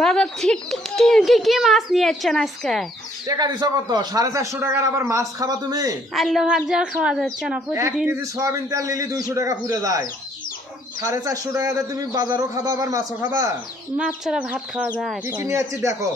বাবা ঠিক কি মাছ নিয়ে যাচ্ছেন আজকে? টাকা দিছ কত? সাড়ে চারশো টাকার আবার মাছ খাবা তুমি? আল্লো ভাত খাওয়া যাচ্ছে না প্রতিদিন কেজি সয়াবিন তেল নিলি দুইশো টাকা ফুরে যায়। সাড়ে চারশো টাকাতে তুমি বাজারও খাবা আবার মাছও খাবা? মাছ ছাড়া ভাত খাওয়া যায় কি কি। নিয়ে যাচ্ছি দেখো।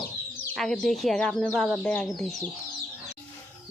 আগে দেখি আগে আপনার বাজার দেয় আগে দেখি।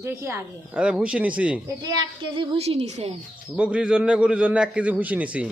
দেখি আগে। আরে ভুসি নিছি। এটি কেজি ভুসি নিছেন। বকরির জন্য গরুর জন্য এক কেজি ভুসি নিছি।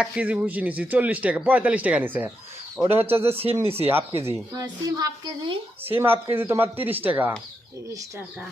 এক কেজি ভুসি নিছি চল্লিশ টাকা পঁয়তাল্লিশ টাকা নিছে। ওটা হচ্ছে যে সিম নিছি হাফ কেজি। হ্যাঁ, সিম হাফ কেজি। সিম হাফ কেজি তোমার তিরিশ টাকা। তিরিশ টাকা।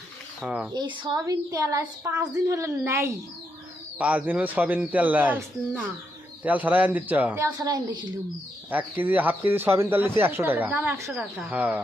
হ্যাঁ। এই সয়াবিন তেল আজ পাঁচ দিন হলে নাই। পাঁচ দিন হলে সয়াবিন তেল তেল না। তেল ছাড়াই আন দিচ্ছ? তেল ছাড়া এনে দেখিলুম। এক কেজি হাফ কেজি সয়াবিন তেল নিছি একশো টাকা। দাম একশো টাকা। হ্যাঁ।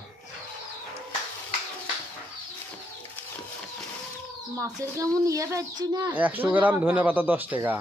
মাছের কেমন ইয়ে পাচ্ছি না? একশো গ্রাম ধনে পাতা দশ টাকা।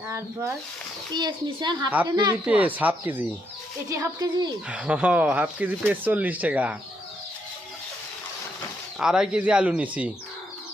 তারপর পেঁয়াজ নিছেন হাফ কেজি? পেঁয়াজ হাফ কেজি। এটি হাফ কেজি? হাফ কেজি পেঁয়াজ চল্লিশ টাকা। আড়াই কেজি আলু নিছি।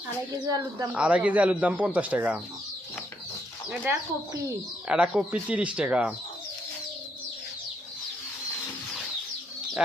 আড়াই কেজি আলুর দাম আড়াই কেজি আলুর দাম পঞ্চাশ টাকা। এটা কপি। একটা কপি তিরিশ টাকা।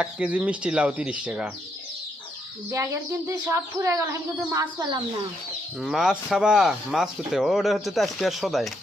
এক কেজি মিষ্টি লাউ তিরিশ টাকা। ব্যাগের কিন্তু সব ফুরে গেল, আমি কিন্তু মাছ পেলাম না। মাছ খাবা, মাছ করতে ওটা হচ্ছে তো আজকে সদাই।